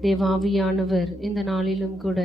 தேவாவியானவர் இந்த நாளிலும் கூட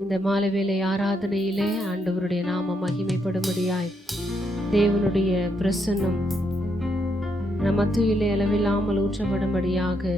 இந்த மாலவேளை ஆராதனையிலே ஆண்டவருடைய நாம மகிமைப்படும்படியாய் தேவனுடைய பிரசன்னம் நம் அளவில்லாமல் ஊற்றப்படும்படியாக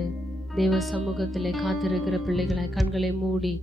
தேவ சமூகத்திலே காத்திருக்கிற பிள்ளைகளை கண்களை மூடி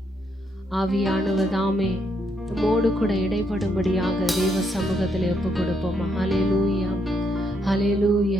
ஆவியானவர் தாமே நம்மோடு கூட இடைப்படும்படியாக தேவ சமூகத்திலே ஒப்பு கொடுப்போம் ஹalleluya ஹalleluya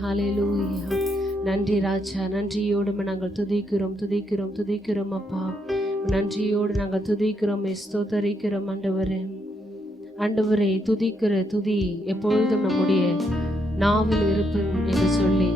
ஹலே லூயா நன்றி ராஜா நன்றியோடு நாங்கள் துதிக்கிறோம் துதிக்கிறோம் துதிக்கிறோம் அப்பா. நன்றியோடு நாங்கள் துதிக்கிறோம் ஸ்தோத்தரிக்கிறோம் ஆண்டவரே. ஆண்டவரை துதிக்கிற துதி எப்பொழுதும் நம்முடைய நாவில் இருப்பேன் என்று சொல்லி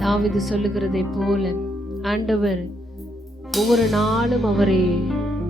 தாவிது சொல்லுகிறதை போல ஆண்டவர் ஒவ்வொரு நாளும் அவரை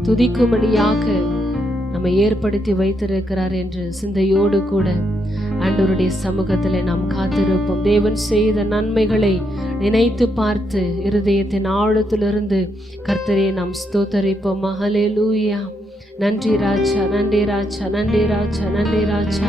துதிக்கும்படியாக நம்ம ஏற்படுத்தி வைத்திருக்கிறார் என்று சிந்தையோடு கூட ஆண்டவருடைய சமூகத்தில் நாம் காத்திருப்போம். தேவன் செய்த நன்மைகளை நினைத்து பார்த்து இருதயத்தின் ஆழத்திலிருந்து கர்த்தரை நாம் ஸ்தோத்தரிப்போம். மகளே லூயா நன்றி ராஜா நன்றி ராஜா நன்றி ராஜா நன்றி ராஜா.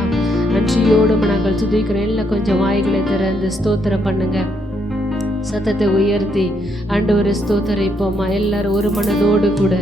நன்றியோடு நாங்கள் துதிக்கிறோம். எல்லாம் கொஞ்சம் வாய்களை திறந்து ஸ்தோத்திரம் பண்ணுங்க. சத்தத்தை உயர்த்தி ஆண்டவரை ஸ்தோத்தரிப்போமா? எல்லாரும் ஒரு மனதோடு கூட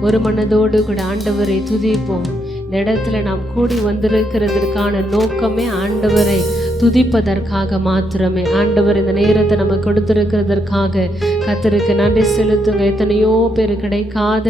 ஒரு மனதோடு கூட ஆண்டவரை துதிப்போம். இந்த இடத்துல நாம் கூடி வந்திருக்கிறதுக்கான நோக்கமே ஆண்டவரை. துதிப்பதற்காக மாத்திரமே. ஆண்டவர் இந்த நேரத்தை நம்ம கொடுத்துருக்கிறதற்காக கத்தருக்கு நன்றி செலுத்துங்க. எத்தனையோ பேர் கிடைக்காத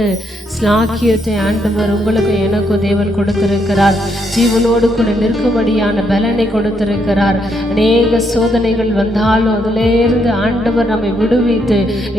ஸ்லாக்கியத்தை ஆண்டவர் உங்களுக்கும் எனக்கும் தேவன் கொடுத்திருக்கிறார். ஜீவனோடு கூட நிற்கும்படியான பலனை கொடுத்திருக்கிறார். அநேக சோதனைகள் வந்தாலும் அதிலேருந்து ஆண்டவர் நம்மை விடுவித்து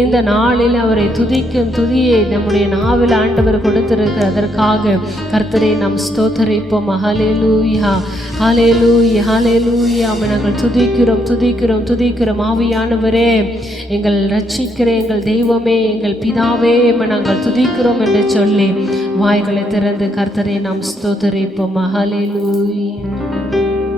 இந்த நாளில் அவரை துதிக்கும் துதியை நம்முடைய நாவில் ஆண்டவர் கொடுத்திருக்கிறதற்காக கர்த்தரை நாம் ஸ்தோத்தரிப்போம். ஹalleluya ஹalleluya ஹalleluya. ஆமென் நாங்கள் துதிக்கிறோம் துதிக்கிறோம் துதிக்கிறோம். ஆவியானவரே எங்கள் ரட்சிக்கிற எங்கள் தெய்வமே எங்கள் பிதாவே நாங்கள் துதிக்கிறோம் என்று சொல்லி வாய்களை திறந்து கர்த்தரை நாம் ஸ்தோத்தரிப்போம். ஹalleluya. தூய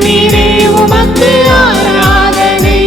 தண்ணீரே உமக்கு ஆராதனை.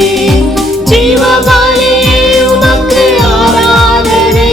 ஜீவபலியே உமக்கு ஆராதனை.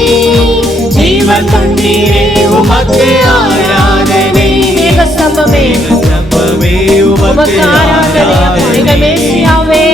ஜீவன் தண்ணீரே உமக்கு ஆராதனை. ஏகஸ்தம்பமே ஸ்தம்பமே உமக்கு ஆராதனை. மேசியாவே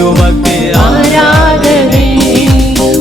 உமக்கு ஆராதனை.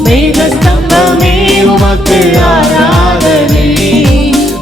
மேகஸ்தம்பமே உமக்கு ஆராதனை.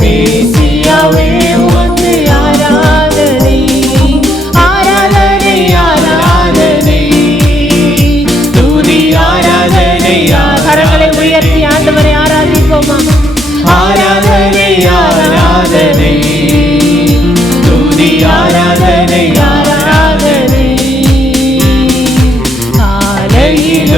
மேசியாவே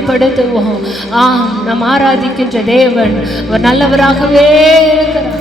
மகிமைப்படுத்துவோம் ஆம் நாம் ஆராதிக்கின்ற தேவன் அவர் நல்லவராகவே இருக்கிறார்.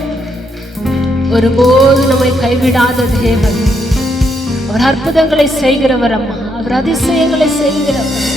ஒருபோது நம்மை கைவிடாத தேவன். அவர் அற்புதங்களை செய்கிறவர் அம்மா. அவர் அதிசயங்களை செய்கிறவர்.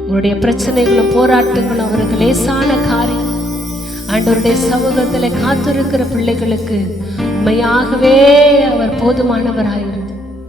உங்களுடைய பிரச்சனைகளும் போராட்டங்களும் அவருக்கு லேசான காரியம். ஆண்டவருடைய சமூகத்தில் காத்திருக்கிற பிள்ளைகளுக்கு உண்மையாகவே அவர் போதுமானவராயிருந்தார்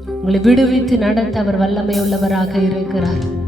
உங்களை விடுவித்து நடத்த அவர் வல்லமை உள்ளவராக இருக்கிறார்.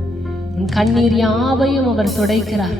கண்ணீர் யாவையும் அவர் துடைக்கிறார்.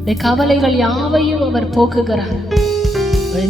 உடைய கவலைகள் யாவையும் அவர் போக்குகிறார்.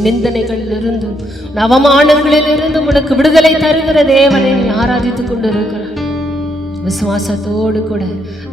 நிந்தனைகளிலிருந்தும் நிந்தனைகளிலிருந்து உனக்கு விடுதலை தருகிற தேவனை ஆராதித்துக் கொண்டிருக்கிறார் விசுவாசத்தோடு கூட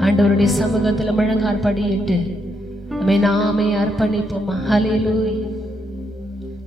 ஆண்டவருடைய சமூகத்தில் முழங்கார் படியிட்டு நம்மை நாமே அர்ப்பணிப்போம்? ஹalleluya.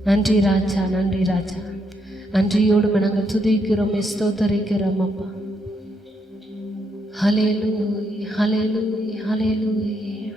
நன்றி ராஜா நன்றி ராஜா. நன்றியோடு நாங்கள் துதிக்கிறோம் ஸ்தோத்தரிக்கிறோம் அப்பா. Hallelujah, hallelujah, hallelujah.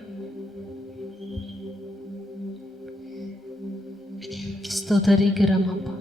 ஸ்தோதரிக்கிறோம் அப்பா.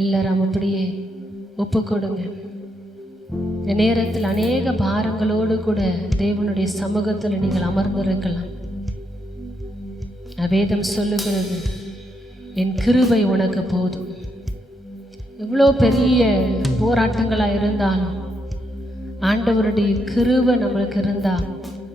எல்லாரும் அப்படியே ஒப்பு கொடுங்க இந்த நேரத்தில் அநேக பாரங்களோடு கூட தேவனுடைய சமூகத்தில் நீங்கள் அமர்ந்திருக்கலாம். வேதம் சொல்லுகிறது என் கிருபை உனக்கு போதும். எவ்வளோ பெரிய போராட்டங்களாக இருந்தாலும் ஆண்டவருடைய கிருவை நம்மளுக்கு இருந்தால்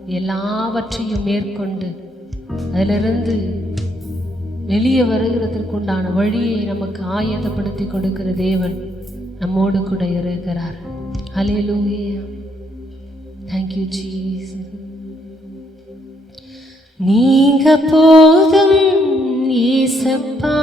எல்லாவற்றையும் மேற்கொண்டு அதிலிருந்து வெளியே வருகிறதற்குண்டான வழியை நமக்கு ஆயத்தப்படுத்தி கொடுக்கிற தேவன் நம்மோடு கூட இருக்கிறார். ஹalleluya thank you ஜீஸ் நீங்க போதும் ஈசப்பா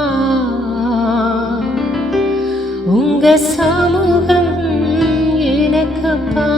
உங்க சமூகம் எனக்கப்பா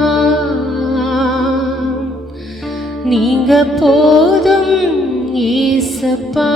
நீங்க போதும் ஈசப்பா.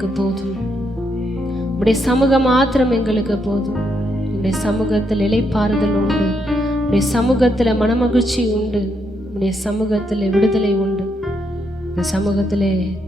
எங்களுக்கு போதும். உடைய சமூகம் மாத்திரம் எங்களுக்கு போதும். உடைய சமூகத்தில் இலைப்பாறுதல் உண்டு. உடைய சமூகத்தில் மனமகிழ்ச்சி உண்டு. உடைய சமூகத்தில் விடுதலை உண்டு. இந்த சமூகத்திலே